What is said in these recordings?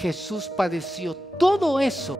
Jesús padeció todo eso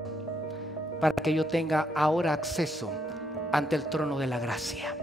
para que yo tenga ahora acceso ante el trono de la gracia.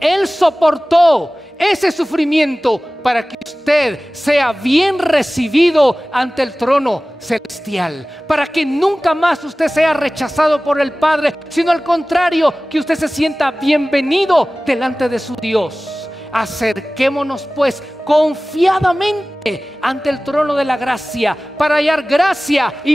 Él soportó ese sufrimiento para que usted sea bien recibido ante el trono celestial, para que nunca más usted sea rechazado por el Padre, sino al contrario, que usted se sienta bienvenido delante de su Dios. Acerquémonos pues confiadamente ante el trono de la gracia para hallar gracia y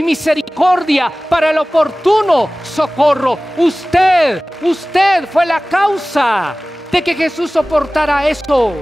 misericordia para el oportuno socorro. Usted, usted fue la causa de que Jesús soportara eso.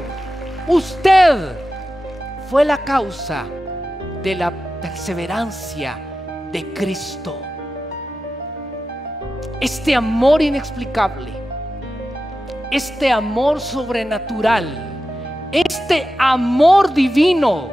Usted fue la causa de la perseverancia de Cristo. Este amor inexplicable, este amor sobrenatural, este amor divino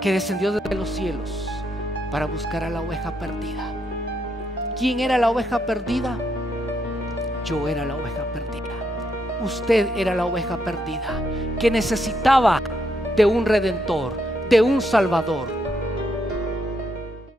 que descendió desde los cielos para buscar a la oveja perdida. ¿Quién era la oveja perdida? Yo era la oveja perdida usted era la oveja perdida, que necesitaba de un redentor, de un salvador.